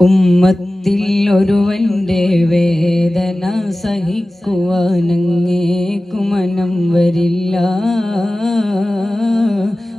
ഉമ്മത്തിൽ ഒരുവന്റെ വേദന സഹിക്കുവാനങ്ങേക്കു കുമനം വരില്ല.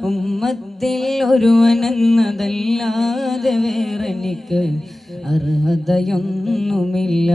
ഉമ്മത്തിൽ ഒരുവനെന്നതല്ലാതെ വേറെനിക്ക് അർഹതയൊന്നുമില്ല.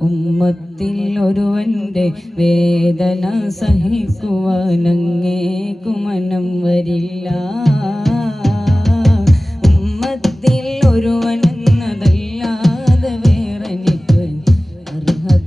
ഉമ്മത്തിൽ ഒരുവന്റെ വേദന സഹിക്കുവാനങ്ങേക്കു കുമനം വരില്ല.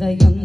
the young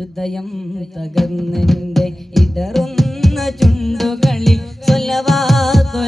ഹൃദയം തകർന്നെന്റെ ഇടറുന്ന ചുണ്ടുകളിൽ സ്വലവാതൊരായിരം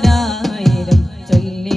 ചൊല്ലി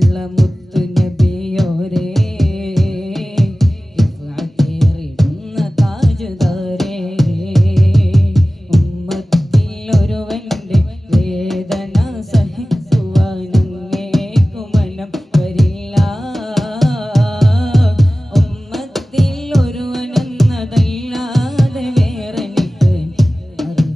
la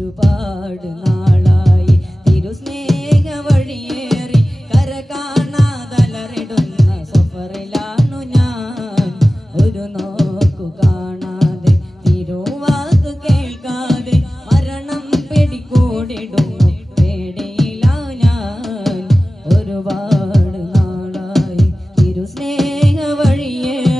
ഒരുപാട് നാളായി തിരുസ്നേഹ വഴിയേറി കര കാണാതലറിടുന്ന സഫറിലാണു ഞാൻ. ഒരു നോ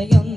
You.